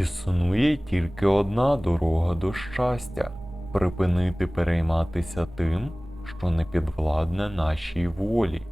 Існує тільки одна дорога до щастя припинити перейматися тим, що не підвладне нашій волі.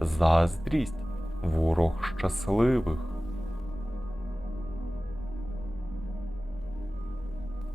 Заздрість ворог щасливих.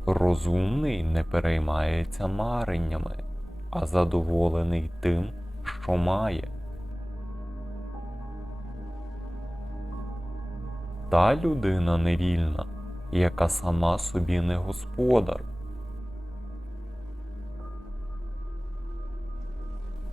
Розумний не переймається мареннями, а задоволений тим, що має. Та людина невільна, яка сама собі не господар.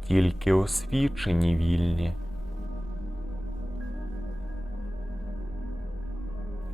Тільки освічені вільні.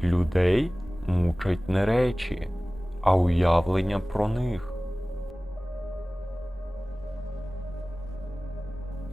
Людей мучать не речі, а уявлення про них.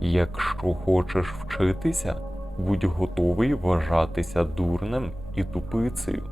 Якщо хочеш вчитися, будь готовий вважатися дурнем і тупицею.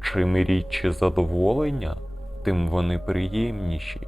Чим рідче задоволення, тим вони приємніші.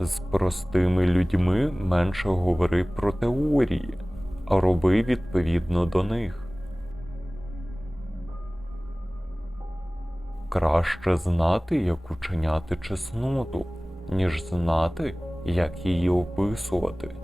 З простими людьми менше говори про теорії, а роби відповідно до них. Краще знати, як учиняти чесноту, ніж знати, як її описувати.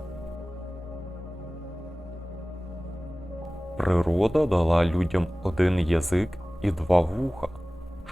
Природа дала людям один язик і два вуха,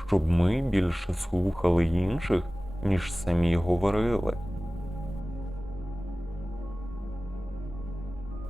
щоб ми більше слухали інших, ніж самі говорили.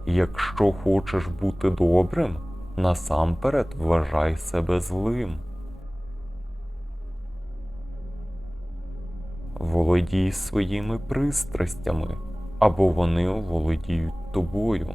Якщо хочеш бути добрим, насамперед вважай себе злим. Володій своїми пристрастями, або вони володіють тобою.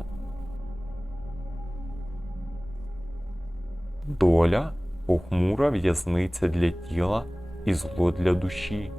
Доля похмура в'язниця для тіла і зло для душі.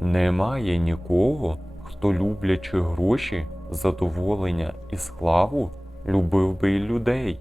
Немає нікого, хто, люблячи гроші, задоволення і славу, любив би й людей.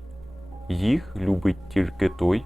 Їх любить тільки той,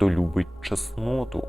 хто любить чесноту.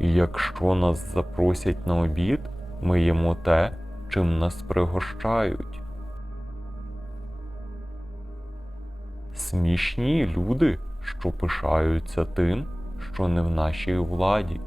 І Якщо нас запросять на обід, ми їмо те, чим нас пригощають. Смішні люди, що пишаються тим, що не в нашій владі.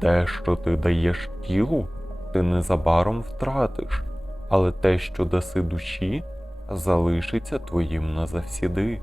Те, що ти даєш тілу, ти незабаром втратиш, але те, що даси душі, залишиться твоїм назавсіди.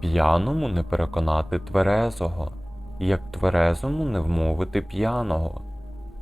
П'яному не переконати тверезого, як тверезому не вмовити п'яного,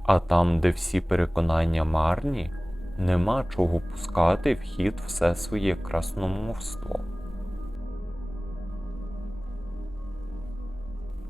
а там, де всі переконання марні, нема чого пускати в хід все своє красномовство.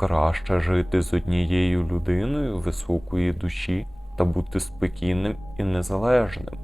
Краще жити з однією людиною високої душі та бути спокійним і незалежним,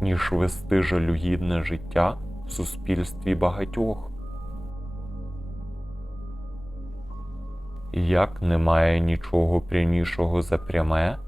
ніж вести жалюгідне життя в суспільстві багатьох. Як немає нічого прямішого за пряме,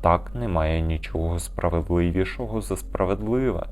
так немає нічого справедливішого за справедливе.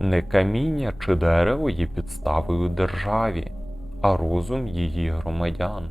Не каміння чи дерево є підставою державі, а розум її громадян.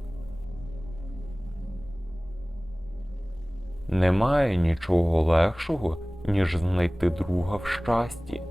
Немає нічого легшого, ніж знайти друга в щасті,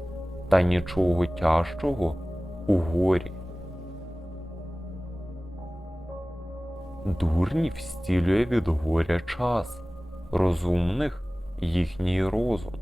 та нічого тяжчого у горі. Дурнів стілює від горя час, розумних їхній розум.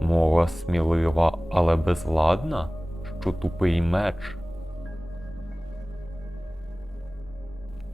Мова смілива, але безладна, що тупий меч.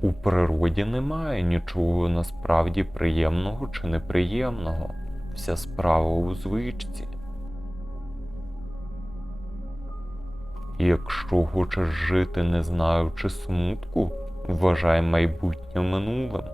У природі немає нічого насправді приємного чи неприємного, вся справа у звичці. Якщо хочеш жити, не знаючи смутку, вважай майбутнє минулим.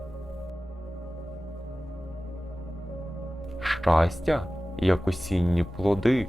Щастя, як осінні плоди,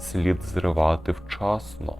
слід зривати вчасно.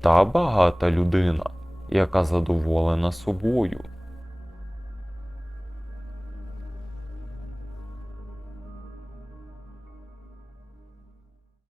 Та багата людина, яка задоволена собою.